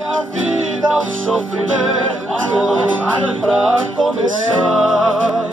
A vida é um sofrimento pra começar.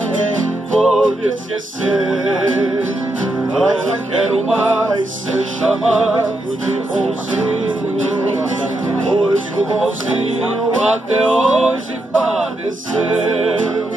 Vou lhe esquecer. Não quero mais ser chamado de bonzinho. Hoje o bonzinho até hoje padeceu.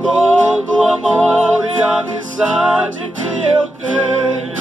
Todo o amor e amizade que eu tenho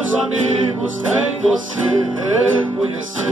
meus amigos, em você reconheceu.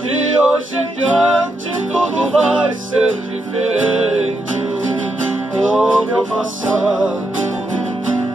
De hoje em diante tudo vai ser diferente. O meu passado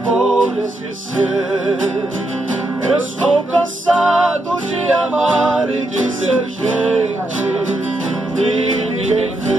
vou esquecer. Estou cansado de amar e de ser gente. E ninguém vê,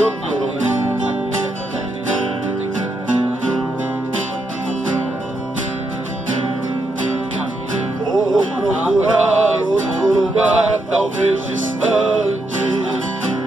Desceu o violão, né? Vou procurar outro lugar, talvez distante,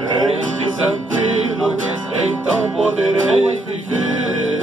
bem tranquilo, então poderei viver.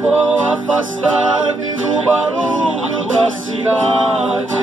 Vou afastar-me do barulho da cidade,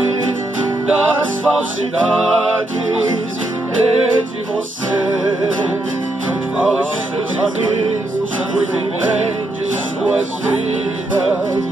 das falsidades e de você. Suas vidas,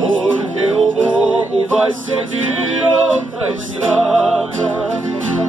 porque o morro vai seguir outra estrada.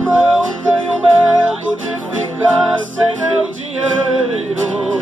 Não tenho medo de ficar sem meu dinheiro.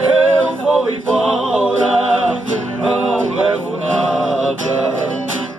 Eu vou embora, não levo nada.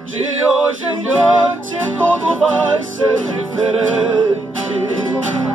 De hoje em diante tudo vai ser diferente.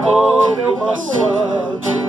O meu passado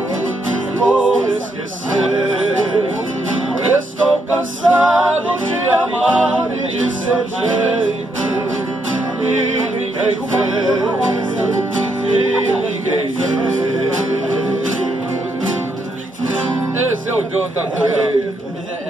ninguém vê, ninguém vê. Esse é o Jonathan Correia.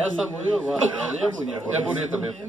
Essa música eu gosto, ela é bonita. É bonita mesmo.